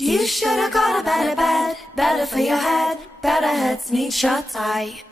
You should have got a better bed, better for your head, better heads need shut eye.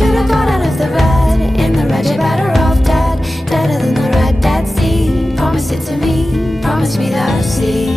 Should have got out of the red. In the red, you're better off dead. Deader than the red Dead Sea. Promise it to me. Promise me that sea.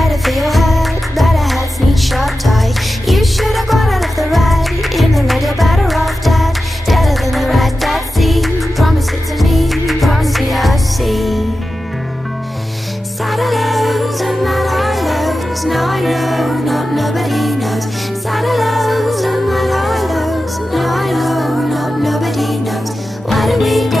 And mad. Now I know, not nobody knows. And mad. Now I know, not nobody knows. Why do we go?